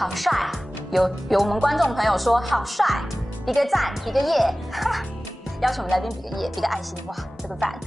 好帅，有有我们观众朋友说好帅，比个赞，比个耶，邀请我们来宾比个耶，比个爱心，哇，这个赞。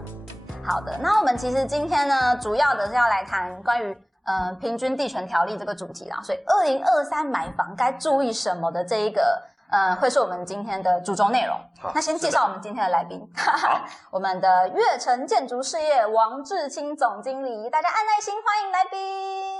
好的，那我们其实今天呢，主要的是要来谈关于呃平均地权条例这个主题啦，所以二零二三买房该注意什么的这一个。呃，会是我们今天的主轴内容。好那先介绍我们今天的来宾，好 我们的悦城建筑事业王志清总经理，大家按耐心欢迎来宾。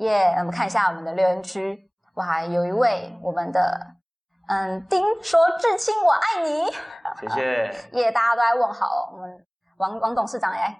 耶我们看一下我们的留言区，哇，有一位我们的嗯丁说志清我爱你，谢谢 耶大家都在问好哦，我们王王董事长哎，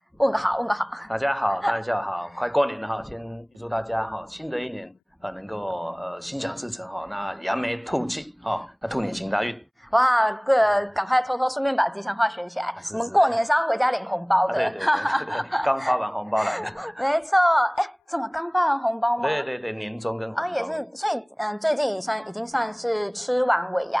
问个好，问个好。大家好，大家好，快过年了哈，先预祝大家哈，新的一年呃能够呃心想事成哈，那扬眉吐气哈，那兔年行大运。哇，个赶快偷偷顺便把吉祥话学起来。是我们过年是要回家领红包的。刚发完红包来的。没错，哎，怎么刚发完红包吗？对对对，年终跟红包哦，也是，所以嗯，最近已算已经算是吃完尾牙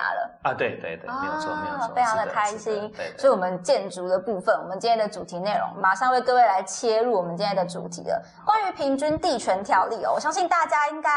了。啊，对对对，没有错没有错，非常的开心。所以，我们建筑的部分，我们今天的主题内容，马上为各位来切入我们今天的主题了。关于平均地权条例哦，我相信大家应该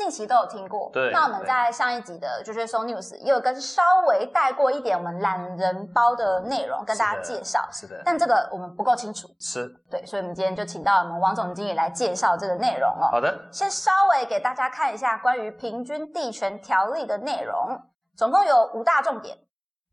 近期都有听过。对那我们在上一集的《就是 So News》也有跟稍微带过一点我们懒人包的内容跟大家介绍，是的，但这个我们不够清楚。是对，所以我们今天就请到我们王总经理来介绍这个内容哦。好的，先稍微给大家看一下关于平均地权条例的内容，总共有五大重点，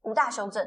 五大修正。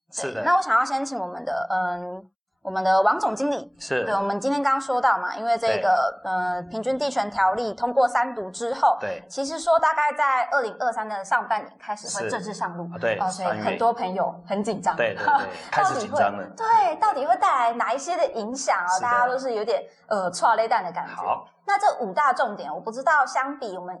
是的，那我想要先请我们的嗯，我们的王总经理，是。对，我们今天刚刚说到嘛，因为这个呃平均地权条例通过三读之后，对。其实说大概在二零二三的上半年开始会正式上路。啊，对哦，所以很多朋友很紧张，对对对，开始紧张了。对，到底会带来哪一些的影响啊？大家都是有点呃错雷蛋的感觉。好，那这五大重点，我不知道相比我们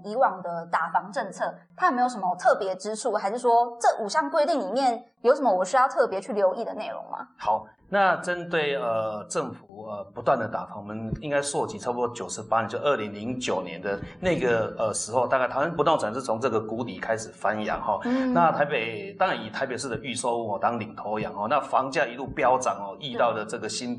以往的打房政策，它有没有什么特别之处，还是说这五项规定里面有什么我需要特别去留意的内容吗？好，那针对呃政府呃不断的打房，我们应该溯及差不多九十八年，就二零零九年的那个呃时候，大概台湾不动产是从这个谷底开始翻扬哈。嗯那台北当然以台北市的预售屋哦当领头羊哦，那房价一路飙涨哦，溢到了这个新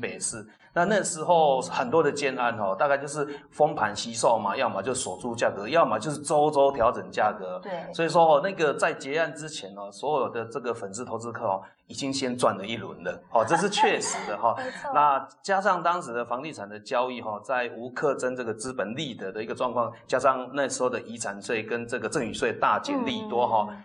北市。那那时候很多的建案哦，大概就是封盘惜售嘛，要么就锁住价格，要么就是周周调整价格。对，所以说哦，那个在结案之前哦，所有的这个粉丝投资客哦，已经先赚了一轮了，哦，这是 确实的哈、那加上当时的房地产的交易哈、在无课征这个资本利得的一个状况，加上那时候的遗产税跟这个赠与税大减利多哈、嗯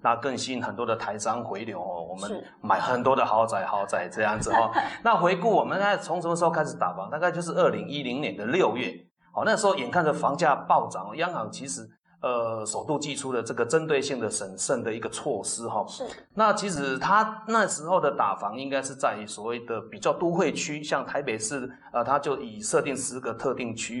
那更吸引很多的台商回流哦，我是。们买很多的豪宅豪宅这样子哈、那回顾我们在从什么时候开始打房？大概就是二零一零年的六月，哦，那时候眼看着房价暴涨，央行其实。呃，首度寄出了这个针对性的审慎的一个措施哈、是。那其实它那时候的打房应该是在所谓的比较都会区，像台北市，呃，它就以设定十个特定区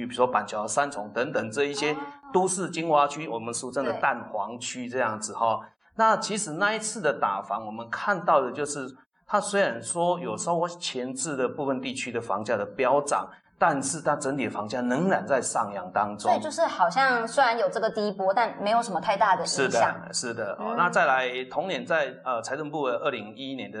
域，比如说板桥、三重等等这一些都市精华区，我们俗称的对。蛋黄区这样子哈、那其实那一次的打房，我们看到的就是，它虽然说有稍微前置的部分地区的房价的飙涨，但是它整体的房价仍然在上扬当中。对就是好像虽然有这个第一波，但没有什么太大的是影响。的，是的。哦嗯，那再来，同年在呃财政部的二零一一年的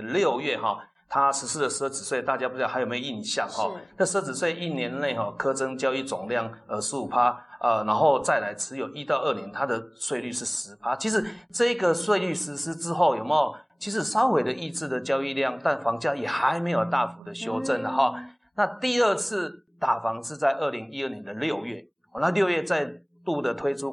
六月哈、它实施了奢侈税，大家不知道还有没有印象哈、那奢侈税一年内哈、苛征交易总量呃十五趴，呃，然后再来持有一到二年，它的税率是十趴。其实这个税率实施之后，有没有其实稍微的抑制的交易量，但房价也还没有大幅的修正的哈、嗯那第二次打房是在二零一二年的六月，哦那六月再度的推出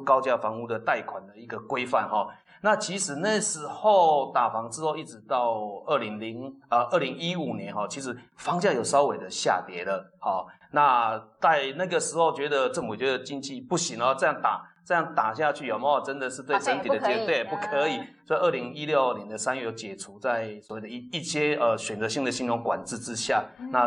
高价房屋的贷款的一个规范哈。那其实那时候打房之后，一直到二零零啊二零一五年哈，其实房价有稍微的下跌了。好，那在那个时候觉得政府觉得经济不行哦，这样打这样打下去有没有真的是对整体的也不可以结对不可以嗯？所以二零一六年的三月有解除在所谓的一一些呃选择性的信用管制之下，嗯那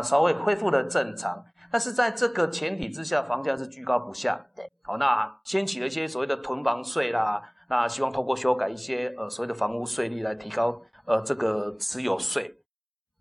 稍微恢复了正常。但是在这个前提之下，房价是居高不下。对，好，那掀起了一些所谓的囤房税啦，那希望透过修改一些呃所谓的房屋税率来提高呃这个持有税。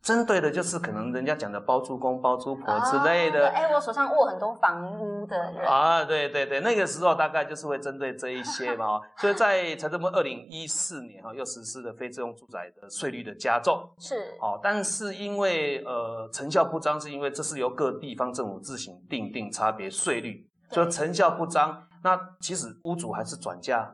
针对的就是可能人家讲的包租公、包租婆之类的。哎，我手上握很多房屋的人啊，对对对，那个时候大概就是会针对这一些嘛。所以在财政部二零一四年哈，又实施了非自用住宅的税率的加重。是。哦，但是因为呃成效不彰，是因为这是由各地方政府自行定定差别税率，所以成效不彰。那其实屋主还是转嫁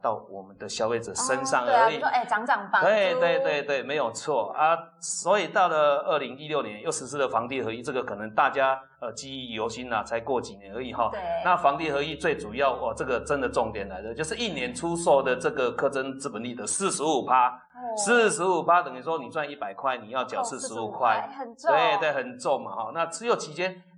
到我们的消费者身上而已。对啊，说哎涨涨房对对对对，没有错啊。所以到了二零一六年又实施了房地合一，这个可能大家呃记忆犹新呐，才过几年而已哈。对。那房地合一最主要哦，这个真的重点来了，就是一年出售的这个课征资本利的四十五趴。四十五趴等于说你赚一百块，你要缴四十五块，很重，对对，很重嘛哈。那持有期间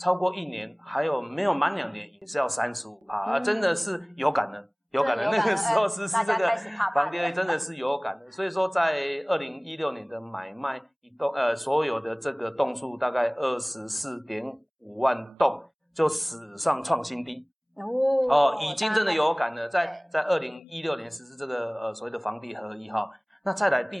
超过一年，还有没有满两年也是要三十五趴啊，真的是有感的，有感的。那个时候实施这个房地真的是有感的。所以说，在二零一六年的买卖一栋呃，所有的这个栋数大概二十四点五万栋，就史上创新低哦哦，已经真的有感了。在在二零一六年实施这个呃所谓的房地合一哈。那再来第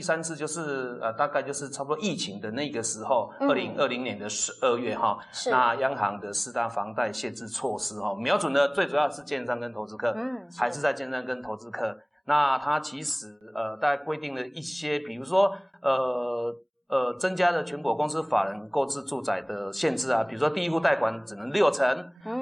三次就是呃，大概就是差不多疫情的那个时候，二零二零年的十二月哈，那央行的四大房贷限制措施哈，瞄准的最主要是建商跟投资客，嗯，还是在建商跟投资客。那它其实呃，大概规定了一些，比如说呃。呃，增加了全国公司法人购置住宅的限制啊，比如说第一户贷款只能六成，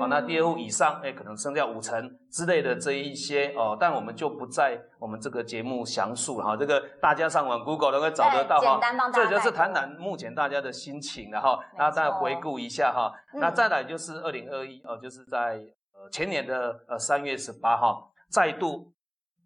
哦，那第二户以上，哎，可能升掉五成之类的这一些哦，但我们就不在我们这个节目详述了哈，这个大家上网 Google 都会找得到哈，这就是谈谈目前大家的心情然后，大家再回顾一下哈，那再来就是二零二一哦，就是在呃前年的呃三月十八号再度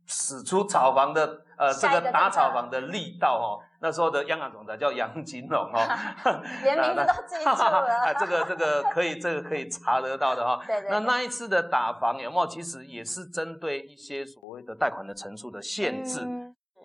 使出炒房的呃这个打炒房的力道哈。那时候的央行总裁叫杨金龙 哈，连名字都记住了。啊，这个这个可以，这个可以查得到的哈。对对。那那一次的打房有没有？其实也是针对一些所谓的贷款的层数的限制。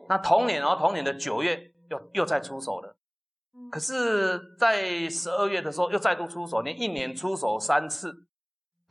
那同年，然后同年的九月又又再出手了。可是，在十二月的时候又再度出手，连一年出手三次。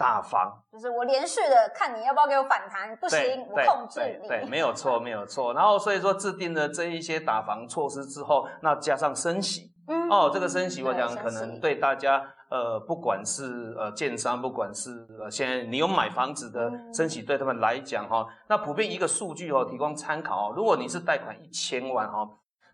打房就是我连续的看你要不要给我反弹，不行，我控制你。对，没有错，没有错。然后所以说制定了这一些打房措施之后，那加上升息，嗯，哦，这个升息，我想可能对大家，呃，不管是呃建商，不管是呃现在你有买房子的升息，对他们来讲哈，那普遍一个数据哦，提供参考哦。如果你是贷款一千万哈，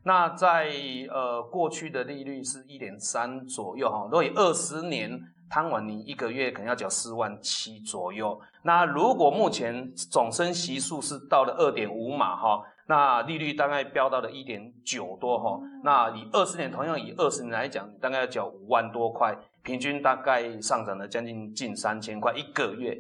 那在呃过去的利率是一点三左右哈，如果以二十年。摊完你一个月可能要缴四万七左右。那如果目前总升息数是到了二点五码哈，那利率大概飙到了一点九多哈。那以二十年，同样以二十年来讲，大概要缴五万多块，平均大概上涨了将近近三千块一个月。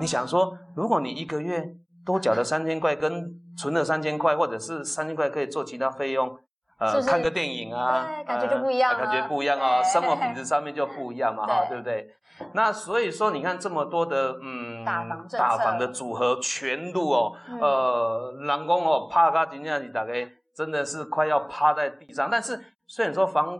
你想说，如果你一个月多缴了三千块，跟存了三千块，或者是三千块可以做其他费用。呃，看个电影啊，感觉就不一样感觉不一样啊，生活品质上面就不一样嘛，哈，对不对？那所以说，你看这么多的嗯，大房的组合全路哦，呃，人工哦，趴个今天你大概真的是快要趴在地上。但是虽然说房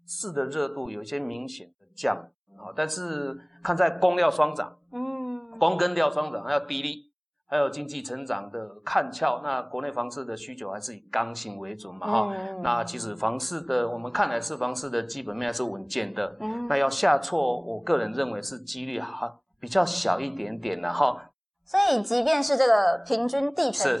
市的热度有一些明显的降啊，但是看在供料双涨，嗯，供跟料双涨，还有低利。还有经济成长的看俏，那国内房市的需求还是以刚性为主嘛哈。那其实房市的我们看来是房市的基本面还是稳健的。嗯。那要下挫，我个人认为是几率还比较小一点点的哈。所以即便是这个平均地权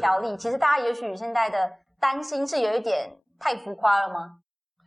条例，其实大家也许现在的担心是有一点太浮夸了吗？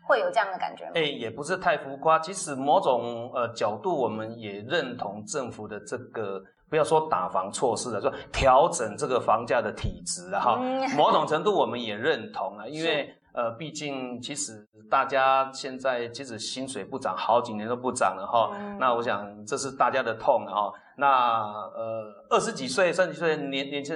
会有这样的感觉吗？哎，也不是太浮夸。其实某种呃角度，我们也认同政府的这个。不要说打房措施了，说调整这个房价的体质了哈。某种程度我们也认同啊，因为呃，毕竟其实大家现在即使薪水不涨，好几年都不涨了哈。那我想这是大家的痛哈。那呃，二十几岁、三十几岁年年轻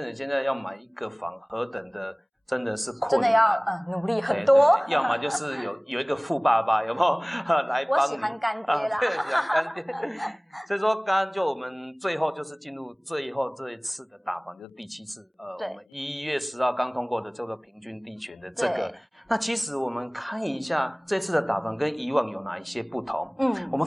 人现在要买一个房，何等的。真的是真的要呃努力很多，要么就是有有一个富爸爸，有没有 来帮你？我喜欢干爹啦，对，喜欢干爹。所以说，刚刚就我们最后就是进入最后这一次的打房，就是第七次，呃，我们一月十号刚通过的这个平均地权的这个。那其实我们看一下这次的打房跟以往有哪一些不同？嗯，我们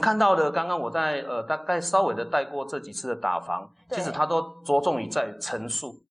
看到的，刚刚我在呃大概稍微的带过这几次的打房，其实它都着重于在层数。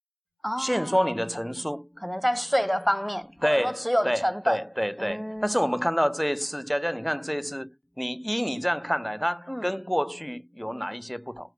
限缩你的层数，可能在税的方面，对，说持有的成本，对对对。但是我们看到这一次，佳佳，你看这一次，你依你这样看来，它跟过去有哪一些不同？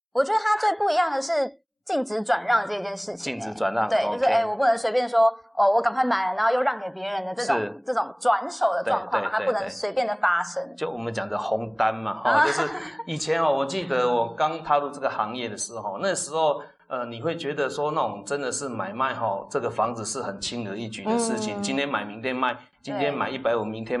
我觉得它最不一样的是。禁止转让这件事情，禁止转让，对，就是哎，我不能随便说哦，我赶快买了，然后又让给别人的这种这种转手的状况，它不能随便的发生。就我们讲的红单嘛，哈，就是以前哦，我记得我刚踏入这个行业的时候，那时候呃，你会觉得说那种真的是买卖哈，这个房子是很轻而易举的事情，今天买明天卖，今天买一百五，明天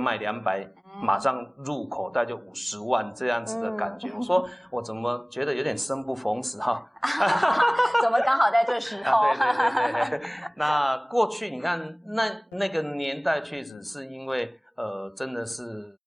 卖两百。马上入口袋就五十万这样子的感觉，我说我怎么觉得有点生不逢时哈？怎么刚好在这时候？对对对对。那过去你看那那个年代确实是因为呃真的是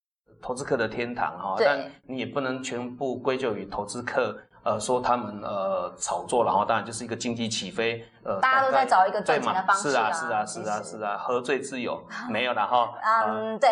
投资客的天堂哈，但你也不能全部归咎于投资客。呃，说他们呃炒作，然后当然就是一一个经济起飞，呃，大家都在找一个赚钱的方式啊，是啊，是啊，是啊，是啊，何罪之有？没有的哈。嗯，对。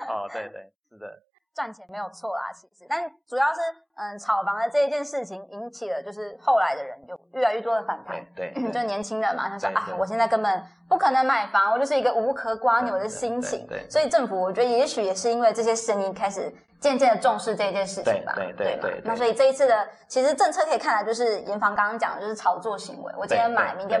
哦，对对，是的。赚钱没有错啦，其实，但主要是，嗯，炒房的这一件事情引起了，就是后来的人有越来越多的反弹，对，就年轻人嘛，他说啊，我现在根本不可能买房，我就是一个无壳瓜牛的心情，对，所以政府我觉得也许也是因为这些声音开始渐渐的重视这件事情吧，对对对，那所以这一次的其实政策可以看来就是严防刚刚讲的就是炒作行为，我今天买，明天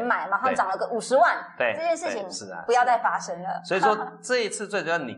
卖，马上涨了个五十万，对，这件事情是啊，不要再发生了。所以说 这一次最主要你。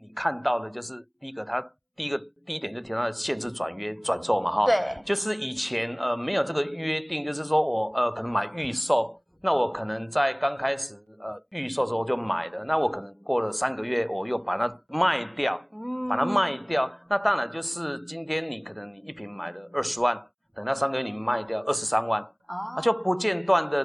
你看到的就是第一个，它第一个第一点就提到限制转约转售嘛，哈，对，就是以前呃没有这个约定，就是说我呃可能买预售，那我可能在刚开始呃预售时候就买的，那我可能过了三个月我又把它卖掉，嗯，把它卖掉，那当然就是今天你可能你一瓶买了二十万。等到三个月你卖掉二十三万，啊，就不间断的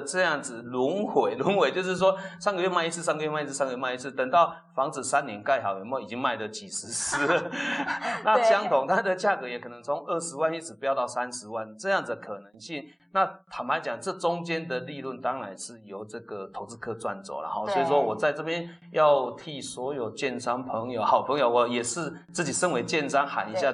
这样子轮回，轮回就是说上个月卖一次，上个月卖一次，上个月卖一次，等到房子三年盖好，有没有已经卖了几十次？那相同，它的价格也可能从二十万一直飙到三十万，这样子可能性。那坦白讲，这中间的利润当然是由这个投资客赚走了哈。所以说我在这边要替所有建商朋友、好朋友，我也是自己身为建商喊一下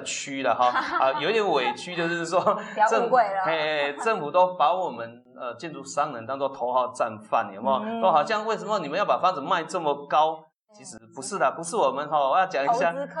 屈了哈 啊，有点委屈，就是说政府嘿，政府都把我们呃建筑商人当做头号战犯，有没有？说好像为什么你们要把房子卖这么高？其实不是的，不是我们哈，我要讲一下。投资客。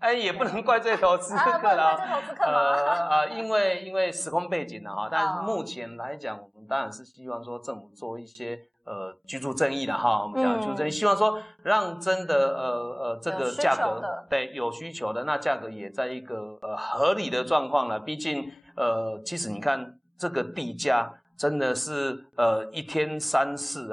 哎，也不能怪罪投资客啦，呃啊，因为因为时空背景的哈，但目前来讲，我们当然是希望说政府做一些呃居住正义的哈，我们讲居住正义，希望说让真的呃呃这个价格对有需求的那价格也在一个呃合理的状况了，毕竟呃其实你看这个地价。真的是呃一天三次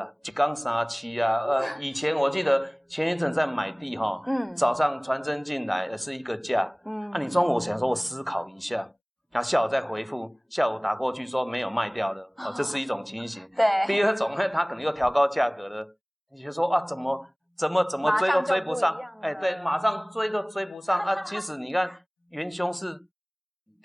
啊，几缸三七啊，呃 以前我记得前一阵在买地哈，嗯，早上传真进来是一个价，嗯，那你中午想说我思考一下，然后下午再回复，下午打过去说没有卖掉的，哦，这是一种情形。对，第二种呢，他可能又调高价格了，你就说啊怎么怎么怎么追都追不上，哎，对，马上追都追不上，啊，其实你看元凶是。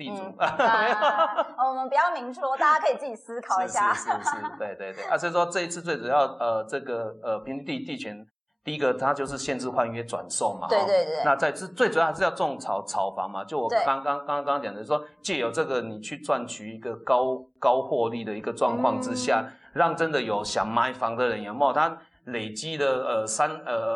地主，我们不要明说，大家可以自己思考一下。是是是，对对对。啊，所以说这一次最主要，呃，这个呃平地地权，第一个它就是限制换约转售嘛。对对对。那在这最主要还是要种草炒房嘛。就我刚刚刚刚刚讲的说，借由这个你去赚取一个高高获利的一个状况之下，让真的有想买房的人有没有他？累积的呃三呃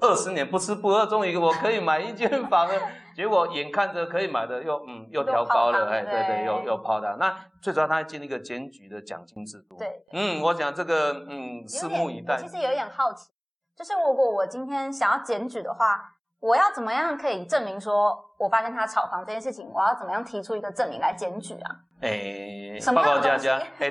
二十年不吃不喝，终于我可以买一间房了。结果眼看着可以买的又嗯又调高了，哎对对又又抛的。那最主要他还建立一个检举的奖金制度。对，嗯，我讲这个嗯拭目以待。其实有一点好奇，就是如果我今天想要检举的话，我要怎么样可以证明说我发现他炒房这件事情？我要怎么样提出一个证明来检举啊？哎，报告佳佳，哎，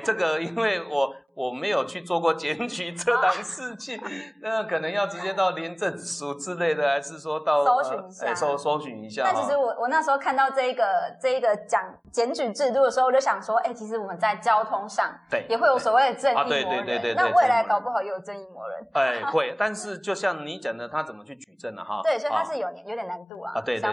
这个因为我。我没有去做过检举这档事情，那可能要直接到廉政署之类的，还是说到搜寻一下，搜搜寻一下。那其实我我那时候看到这一个这一个讲检举制度的时候，我就想说，哎，其实我们在交通上对也会有所谓的正义魔人，对对对对那未来搞不好也有正义魔人。哎，会，但是就像你讲的，他怎么去举证呢？哈，对，所以他是有有点难度啊。啊，对对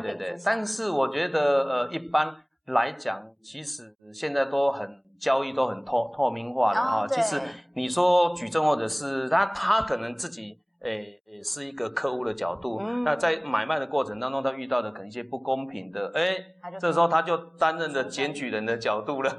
对对，但是我觉得呃，一般来讲，其实现在都很。交易都很透透明化的哈。其实你说举证或者是他他可能自己诶是一个客户的角度，那在买卖的过程当中，他遇到的可能一些不公平的，哎，这时候他就担任了检举人的角度了。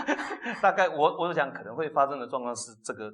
大概我我想可能会发生的状况是这个。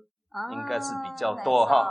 应该是比较多哈，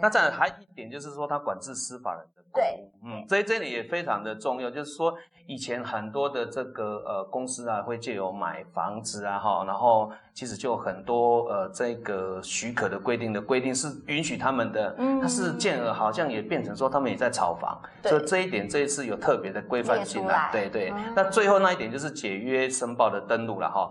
那再还一点就是说，他管制司法人的对，嗯，所以这里也非常的重要，就是说以前很多的这个呃公司啊，会借由买房子啊哈，然后其实就很多呃这个许可的规定的规定是允许他们的，嗯，但是建而好像也变成说他们也在炒房，所以这一点这一次有特别的规范性来，对对。那最后那一点就是解约申报的登录了哈，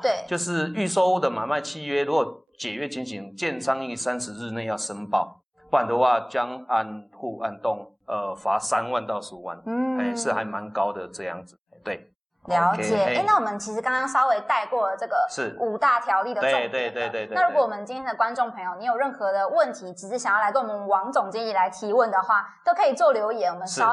对，就是预售屋的买卖契约如果。解约情形，建商应三十日内要申报，不然的话将按户按栋，呃，罚三万到十五万，嗯，哎，是还蛮高的这样子，对。了解，哎，那我们其实刚刚稍微带过了这个是五大条例的重点。对对对对对。那如果我们今天的观众朋友，你有任何的问题，只是想要来跟我们王总经理来提问的话，都可以做留言，我们稍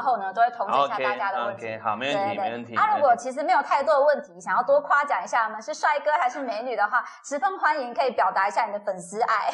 后呢都会统计一下大家的问题。OK，好，没问题，没问题。啊，如果其实没有太多的问题，想要多夸奖一下我们是帅哥还是美女的话，十分欢迎，可以表达一下你的粉丝爱。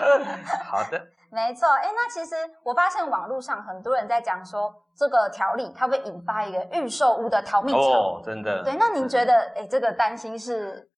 好的。没错，哎，那其实我发现网络上很多人在讲说，这个条例它会引发一个预售屋的逃命潮。哦，真的。对，那您觉得，哎，这个担心是？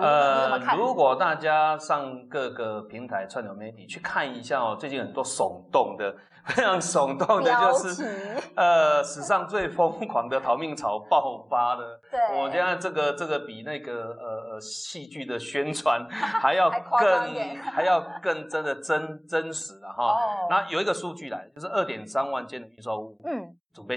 呃，如果大家上各个平台串流媒体去看一下哦，最近很多耸动的。非常耸动的 就是，呃，史上最疯狂的逃命潮爆发了。对，我觉得这个这个比那个呃呃戏剧的宣传还要 更还要更真的真真实了哈。哦。那有一个数据来，就是二点三万间的预售物，嗯，准备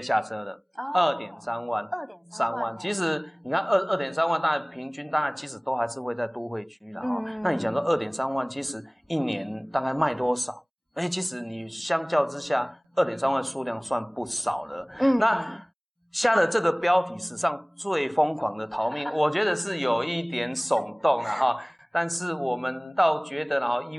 下车了，二点三万，二点三万。其实你看二二点三万，大概平均大概其实都还是会在都会区的哈。那你想说二点三万，其实一年大概卖多少？哎，其实你相较之下，二点三万数量算不少了。嗯，那下了这个标题，史上最疯狂的逃命，我觉得是有一点耸动了哈。但是我们倒觉得，然后依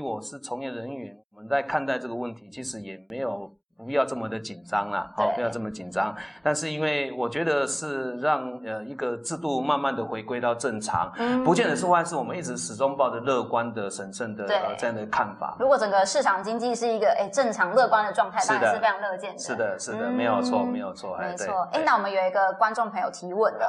我是从业人员，我们在看待这个问题，其实也没有。不要这么的紧张啦，好，不要这么紧张。但是因为我觉得是让呃一个制度慢慢的回归到正常，嗯，不见得是坏事。我们一直始终抱着乐观的、审慎的呃这样的看法。如果整个市场经济是一个哎正常乐观的状态，当然是非常乐见的。是的，是的，没有错，没有错，没错。哎，那我们有一个观众朋友提问了，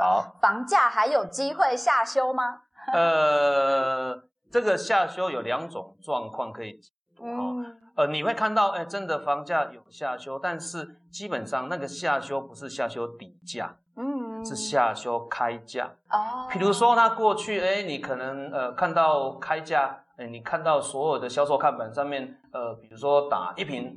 好，房价还有机会下修吗？呃，这个下修有两种状况可以。哦，呃，你会看到，哎，真的房价有下修，但是基本上那个下修不是下修底价，嗯，是下修开价。哦，比如说他过去，哎，你可能呃看到开价。哎，你看到所有的销售看板上面，呃，比如说打一瓶，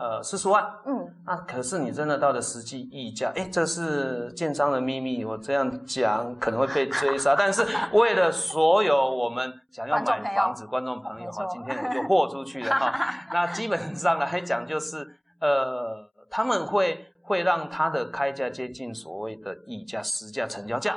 呃，四十万，嗯，那可是你真的到了实际溢价，哎，这是建商的秘密，我这样讲可能会被追杀，但是为了所有我们想要买房子观众朋友哈，今天我就豁出去了哈，那基本上来讲就是，呃，他们会会让他的开价接近所谓的溢价实价成交价，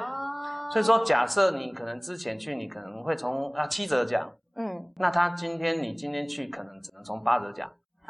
所以说假设你可能之前去，你可能会从啊七折讲。嗯，那他今天你今天去可能只能从八折讲，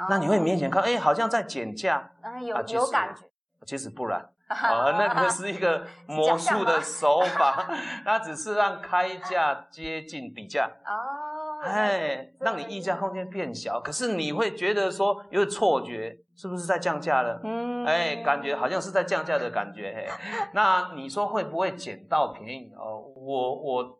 那你会明显看，哎，好像在减价，嗯，有有感觉，其实不然，啊，那个是一个 魔术的手法，它只是让开价接近底价，哦，哎，让你溢价空间变小，可是你会觉得说有错觉，是不是在降价了？嗯，哎，感觉好像是在降价的感觉，嘿，那你说会不会捡到便宜？哦，我我。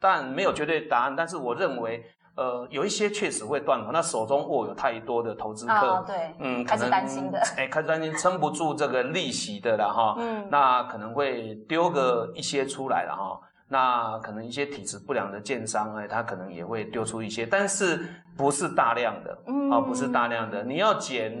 但没有绝对答案，但是我认为，呃，有一些确实会断头。那手中握有太多的投资客，对，嗯，开始担心的，哎，开始担心撑不住这个利息的了哈，嗯，那可能会丢个一些出来了哈。那可能一些体质不良的建商，哎，他可能也会丢出一些，但是不是大量的，嗯，啊，不是大量的，你要减，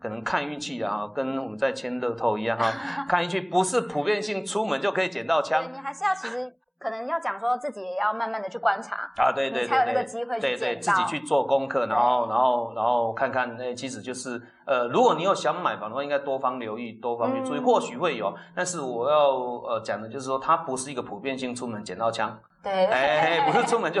可能看运气的哈，跟我们在签乐透一样哈，看运气，不是普遍性出门就可以捡到枪，你还是要其实。可能要讲说自己也要慢慢的去观察啊，对对对，才有那个机会对对，自己去做功课，然后然后然后看看，哎，其实就是呃，如果你有想买房的话，应该多方留意，多方去注意，或许会有。但是我要呃讲的就是说，它不是一个普遍性出门捡到枪，对，哎，不是出门就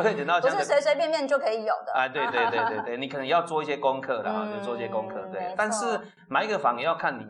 可以捡到枪，不是随随便便就可以有的。哎，对对对对对，你可能要做一些功课的啊，做一些功课，对。但是买一个房也要看你。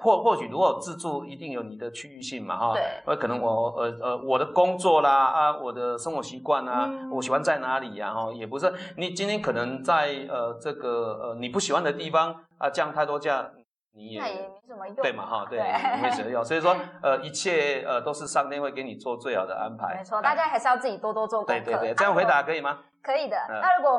或或许如果自助，一定有你的区域性嘛哈。对。呃，可能我呃呃我的工作啦啊，我的生活习惯啊，嗯我喜欢在哪里呀哈，也不是你今天可能在呃这个呃你不喜欢的地方啊降太多价，你也没什么用，对嘛哈，对，对你会觉得要，所以说呃一切呃都是上天会给你做最好的安排。没错，大家还是要自己多多做功课。对对对，这样回答可以吗？可以的。嗯那如果我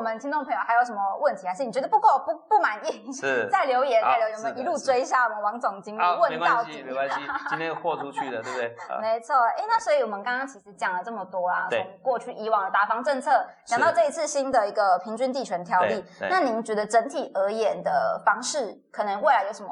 们听众朋友还有什么问题，还是你觉得不够不不满意，是 再留言再留言，我们一路追杀我们王总经理，问到关系，底。没关系，今天豁出去了，对不对？啊没错，哎，那所以我们刚刚其实讲了这么多啊，从过去以往的打房政策，讲到这一次新的一个平均地权条例那您觉得整体而言的房市可能未来有什么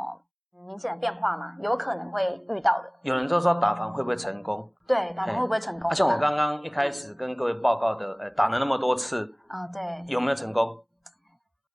明显的变化吗？有可能会遇到的。有人就说打房会不会成功？对，打房会不会成功？而且我刚刚一开始跟各位报告的，呃，打了那么多次，啊，对，有没有成功？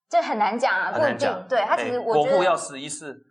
这很难讲啊，不一定。对他其实哎我觉得国父要试一试，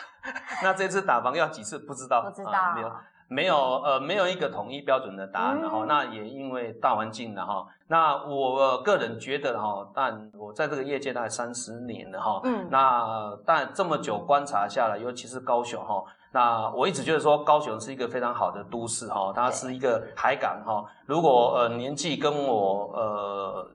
那这次打房要几次不知道，不知道啊没有没有呃没有一个统一标准的答案嗯哈、那也因为大环境的哈，那我个人觉得哈，但我在这个业界大概三十年了哈，嗯那但这么久观察下来，尤其是高雄哈。那我一直觉得说高雄是一个非常好的都市哈，它是一个海港哈。如果呃年纪跟我呃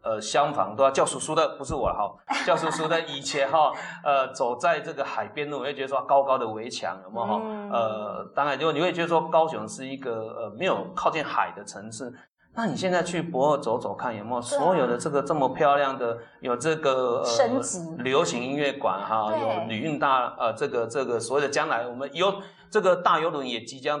呃相仿，都要叫叔叔的，不是我哈，叫叔叔的以前哈，呃走在这个海边路，我会觉得说高高的围墙有没有哈？嗯呃，当然就你会觉得说高雄是一个呃没有靠近海的城市。那你现在去博尔走走看，有没有所有的这个这么漂亮的，有这个升级流行音乐馆哈，有旅运大呃这个这个所谓的将来我们有这个大游轮也即将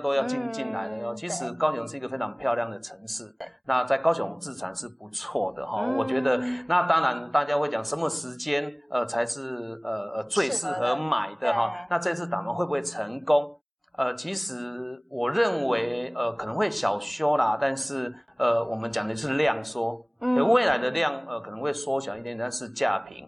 都要进嗯进来了哟。其实高雄是一个非常漂亮的城市，那在高雄自产是不错的哈。嗯我觉得那当然大家会讲什么时间呃才是呃呃最适合买的哈。那这次打完会不会成功？呃，其实我认为，呃，可能会小修啦，但是，呃，我们讲的是量缩，嗯。呃未来的量，呃，可能会缩小一点，但是价平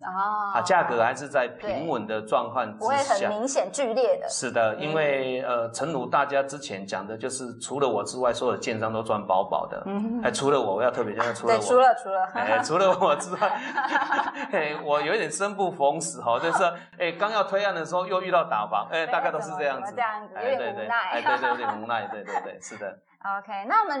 啊啊，价格还是在平稳的状况不会很之下。明显剧烈的。是的，嗯因为呃，诚如大家之前讲的，就是除了我之外，所有的建商都赚饱饱的。嗯哎，除了我，我要特别强调，除了，我，除了除了，哎，除了我之外，哎，我有一点生不逢时哈，就是哎，刚要推案的时候又遇到打房，哎，大概都是这样子这样子，有哎，对对，点无奈。哎，对对，有点无奈，对对对，是的。OK，那我们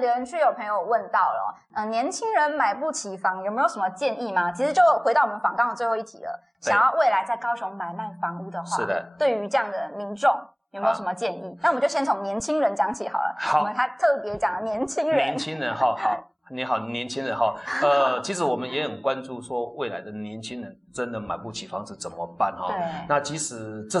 留言区有朋友问到了，呃，年轻人买不起房，有没有什么建议吗？其实就回到我们访刚的最后一题了，想要未来在高雄买卖房屋的话，是的，对于这样的民众有没有什么建议？那我们就先从年轻人讲起好了。好我们还特别讲了年轻人年，轻人哈好，你好，年轻人哈，呃，其实我们也很关注说未来的年轻人真的买不起房子怎么办哈？那即使这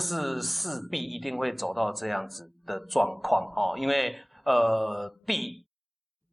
是势必一定会走到这样子的状况哦，因为呃地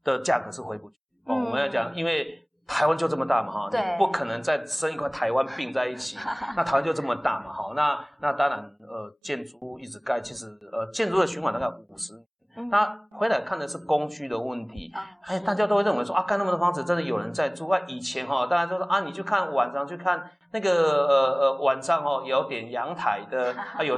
的价格是回不去哦。嗯我们要讲，因为台湾就这么大嘛哈，你不可能再生一块台湾并在一起。那台湾就这么大嘛哈，那那当然呃建筑物一直盖，其实呃建筑的循环大概五十年。嗯那回来看的是供需的问题，啊哎，大家都会认为说啊，盖那么多房子，真的有人在住啊。以前哈、大家都说啊，你去看晚上去看那个呃呃晚上哦，有点阳台的 啊，有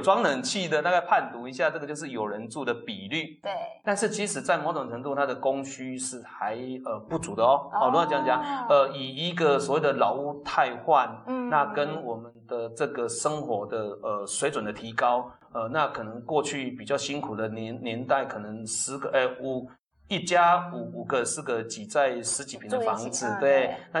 装冷气的，大概判读一下，这个就是有人住的比率。对，但是其实，在某种程度，它的供需是还呃不足的哦。哦。哦，如果讲讲，呃，以一个所谓的老屋汰换，嗯。那跟我们的这个生活的呃水准的提高，呃，那可能过去比较辛苦的年年代，可能十个呃五一家五五个四个挤在十几平的房子对，那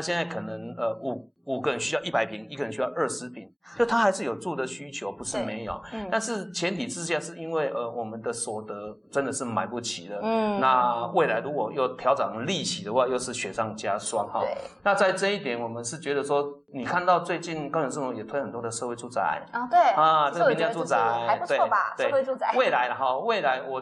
现在可能呃五五个人需要一百平，一个人需要二十平，就他还是有住的需求，不是没有。嗯但是前提之下，是因为呃我们的所得真的是买不起了。嗯那未来如果又调整利息的话，又是雪上加霜哈。对那在这一点，我们是觉得说，你看到最近高雄市政府也推很多的社会住宅啊对啊，这个平价住宅还不错吧？对社会住宅，未来了哈，未来我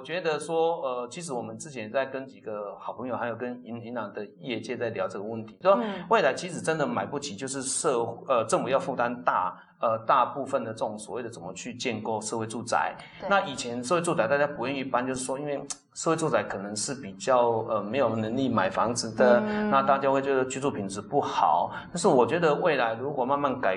觉得说，呃，其实我们之前在跟几个好朋友，还有跟银银行的业界在聊这个问题，说嗯未来其实真的买不起，就是社呃政府要负担大呃大部分的这种所谓的怎么去建构社会住宅。那以前社会住宅大家不愿意搬，就是说因为社会住宅可能是比较呃没有能力买房子的，嗯那大家会觉得居住品质不好。但是我觉得未来如果慢慢改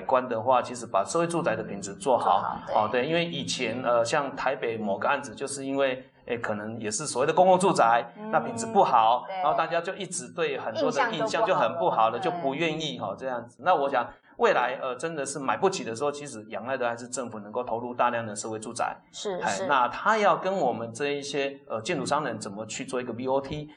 观的话，其实把社会住宅的品质做好，做好哦对，因为以前呃像台北某个案子，就是因为诶可能也是所谓的公共住宅，嗯那品质不好，然后大家就一直对很多的印象就很不好了，不好了就不愿意哈、这样子。那我想未来呃真的是买不起的时候，其实仰赖的还是政府能够投入大量的社会住宅。哎是是，那他要跟我们这一些呃建筑商人怎么去做一个 BOT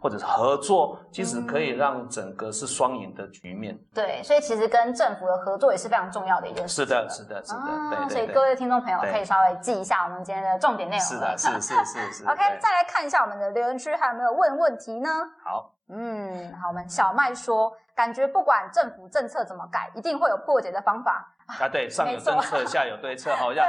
或者是合作，其实可以嗯让整个是双赢的局面。对，所以其实跟政府的合作也是非常重要的一件事。是的，是的，是的，啊对对对所以各位听众朋友可以稍微记一下我们今天的重点内容。是的，是是是是。OK，再来看一下我们的留言区还有没有问问题呢？好，嗯，好，我们小麦说，感觉不管政府政策怎么改，一定会有破解的方法。啊，对，上有政策，下有对策，好 像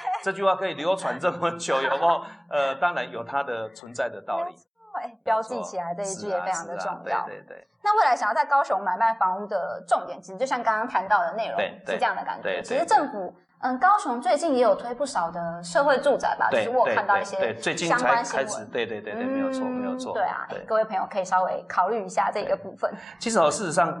这句话可以流传这么久，有没有？呃，当然有它的存在的道理。哎，标记起来这一句也非常的重要。是啊啊对对对。那未来想要在高雄买卖房屋的重点，其实就像刚刚谈到的内容是这样的感觉。对对其实政府，嗯，高雄最近也有推不少的社会住宅吧，是我看到一些对对，最近相才关新闻开始，。对对对对，没有错没有错。对啊，对，各位朋友可以稍微考虑一下这个部分。其实哦，事实上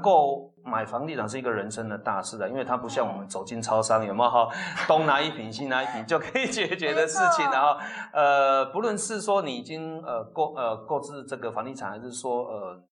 购买房地产是一个人生的大事的，因为它不像我们走进超商，有没有哈？东拿一瓶西拿一瓶就可以解决的事情，然后呃，不论是说你已经呃购呃购置这个房地产，还是说呃。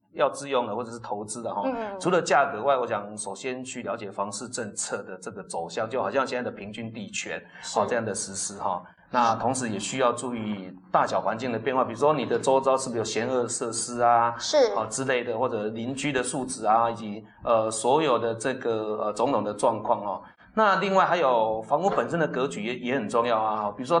要自用的或者是投资的哈，嗯除了价格外，我想首先去了解房市政策的这个走向，就好像现在的平均地权好哦这样的实施哈。那同时也需要注意大小环境的变化，比如说你的周遭是不是有险恶设施啊，是。啊之类的，或者邻居的素质啊，以及呃所有的这个呃种种的状况哦。那另外还有房屋本身的格局也也很重要啊，比如说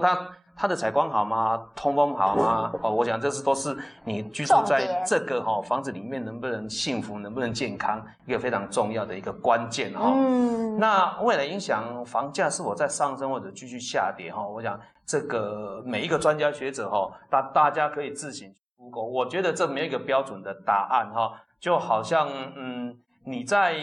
它它的采光好吗？通风好吗？哦，我想这是都是你居住在这个哈、房子里面能不能幸福，能不能健康，一个非常重要的一个关键哈、嗯，那为了影响房价是否在上升或者继续下跌哈，我想这个每一个专家学者哈，大大家可以自行 Google，我觉得这没有一个标准的答案哈，就好像嗯你在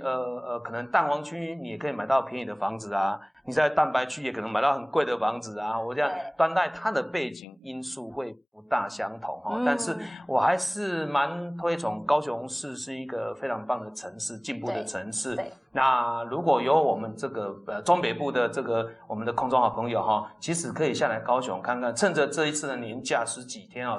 呃呃可能蛋黄区你也可以买到便宜的房子啊，你在蛋白区也可能买到很贵的房子啊，我这样对端带它的背景因素会不大相同哈，但是嗯我还是蛮推崇高雄市是一个非常棒的城市，进步的城市。那如果有我们这个呃中北部的这个我们的空中好朋友哈，其实可以下来高雄看看，趁着这一次的年假十几天啊，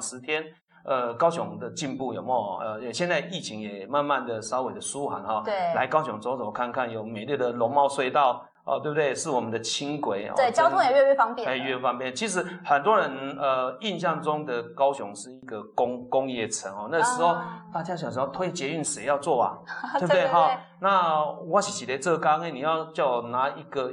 十天。呃，高雄的进步有没有？呃，现在疫情也慢慢的稍微的舒缓哈，对来高雄走走看看，有美丽的龙猫隧道哦，对不对？是我们的轻轨哦，对，真交通也越来越方便越方便。其实很多人呃印象中的高雄是一个工工业城哦，那时候、啊大家小时候推捷运谁要做啊？对不对哈对？那我是写的这刚哎，你要叫我拿一个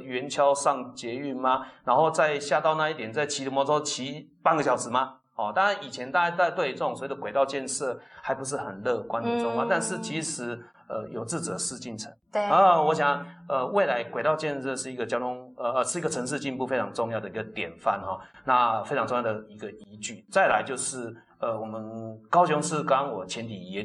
圆锹上捷运吗？然后再下到那一点，再骑着摩托车骑半个小时吗？哦，当然以前大家在对这种所谓的轨道建设还不是很乐观的状况，嗯但是其实呃有志者事竟成。对啊，我想，呃，未来轨道建设是一个交通，呃呃，是一个城市进步非常重要的一个典范哈、那非常重要的一个依据。再来就是，呃，我们高雄市，刚刚我前提也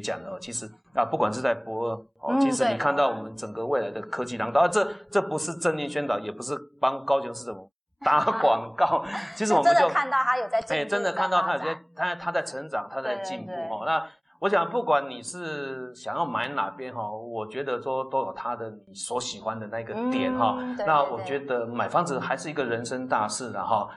讲了，其实啊，不管是在博二哦，嗯其实你看到我们整个未来的科技廊道，啊、这这不是政令宣导，也不是帮高雄市政府 打广告，其实我们就真的看到他有在哎，真的看到他有在在他他在成长，他在进步对哦。那我想，不管你是想要买哪边哈，我觉得说都有他的你所喜欢的那个点哈。嗯那我觉得买房子还是一个人生大事的哈。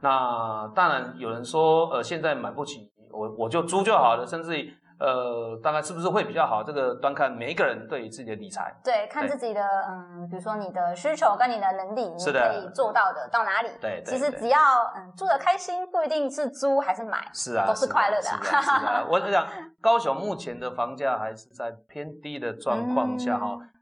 那当然有人说，呃，现在买不起，我我就租就好了，甚至于呃，大概是不是会比较好？这个端看每一个人对于自己的理财。对，看自己的嗯，比如说你的需求跟你的能力，你可以做到的到哪里？对其实只要嗯住的开心，不一定是租还是买，是啊，都是快乐的是啊。是啊是啊我想高雄目前的房价还是在偏低的状况下哈。嗯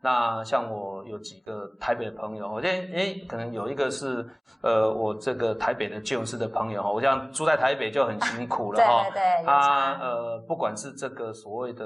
那像我有几个台北的朋友，我现在诶可能有一个是呃我这个台北的旧市的朋友哈，我想住在台北就很辛苦了 对哈。对对，有他差。呃不管是这个所谓的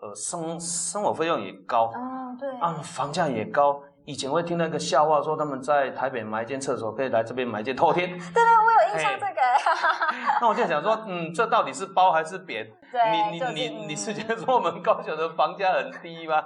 呃生生活费用也高哦，对，啊，房价也高。以前会听到一个笑话，说他们在台北买一间厕所，可以来这边买一间透天。对对，我有印象哎这个。那我就想说，嗯，这到底是包还是扁？对，你究你你你是竟觉得说我们高雄的房价很低吗？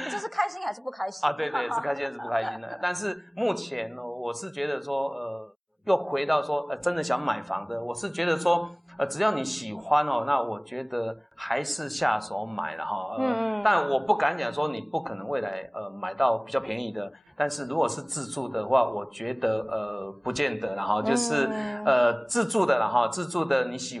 就是开心还是不开心啊，对对，是开心还是不开心的。但是目前呢，我是觉得说，呃，又回到说，呃，真的想买房的，我是觉得说，呃，只要你喜欢哦，那我觉得还是下手买了哈。呃、嗯但我不敢讲说你不可能未来呃买到比较便宜的，但是如果是自住的话，我觉得呃不见得，然后就是、嗯呃自住的然后自住的你喜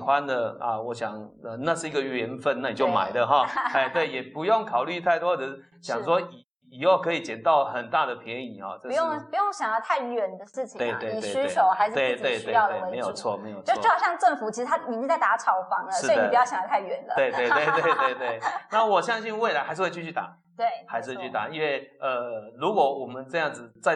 欢的啊，我想呃那是一个缘分，那你就买的哈。哎，对，也不用考虑太多的，想说以。以后可以捡到很大的便宜哦，不用不用想要太远的事情啊，以需求还是自己需要的为主，没有错没有错。就就好像政府其实他已经在打炒房了，所以你不要想的太远了。对对对对对对。那我相信未来还是会继续打，对，还是继续打，因为呃，如果我们这样子在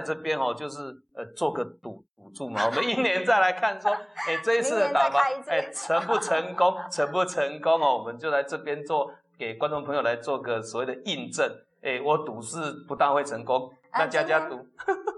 这边哦，就是呃做个赌赌注嘛，我们一年再来看说，哎这一次的打房哎成不成功，成不成功哦，我们就来这边做给观众朋友来做个所谓的印证。哎，我赌是不但会成功，那佳佳赌。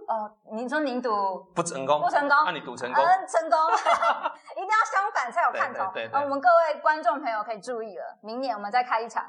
哦，您说您赌 不成功，不成功，那你赌成功？嗯，成功，一定要相反才有看头。对我们各位观众朋友可以注意了，明年我们再开一场，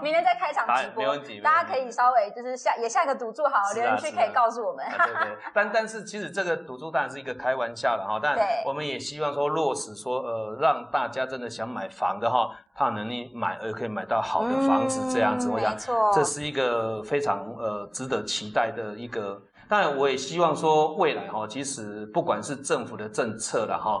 明年再开一场直播，没问题。大家可以稍微就是下也下一个赌注，好，留言区可以告诉我们。对对。但但是其实这个赌注当然是一个开玩笑了哈，但我们也希望说落实说呃，让大家真的想买房的哈，他能力买而可以买到好的房子这样子，我想这是一个非常呃值得期带的一个。当然，我也希望说未来哈，其实不管是政府的政策了哈，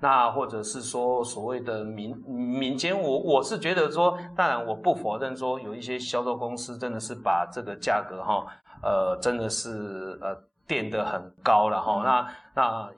那或者是说所谓的民民间，我我是觉得说，当然我不否认说有一些销售公司真的是把这个价格哈，呃，真的是呃垫得很高了哈，那那。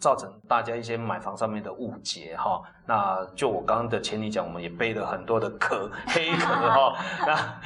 造成大家一些买房上面的误解哈，那就我刚刚的前提讲，我们也背了很多的壳黑壳哈，那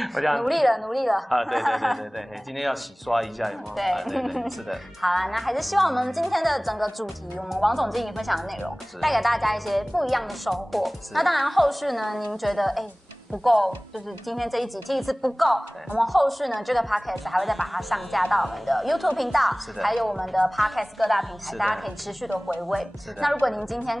我讲努力了，努力了啊，对对对对对，今天要洗刷一下有没有？对对对，是的。好了，那还是希望我们今天的整个主题，我们王总经理分享的内容，带给大家一些不一样的收获。那当然后续呢，您觉得哎？不够，就是今天这一集听一次不够。我们后续呢，这个 podcast 还会再把它上架到我们的 YouTube 频道，是的，还有我们的 podcast 各大平台，大家可以持续的回味。是的。那如果您今天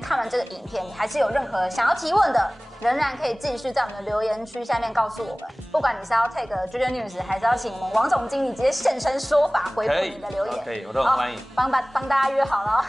看完这个影片，你还是有任何想要提问的，仍然可以继续在我们的留言区下面告诉我们。不管你是要 take JJ News，还是要请我们王总经理直接现身说法回复你的留言，可以，我都很欢迎。帮把帮大家约好了。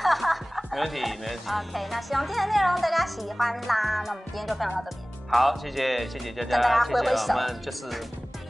没问题，没问题。OK，那希望今天的内容大家喜欢啦。那我们今天就分享到这边。好，谢谢谢谢佳佳，谢谢我们就是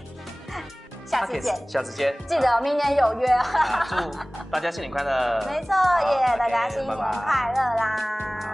下次见，下次见，记得明年有约。祝大家新年快乐，没错耶，大家新年快乐啦。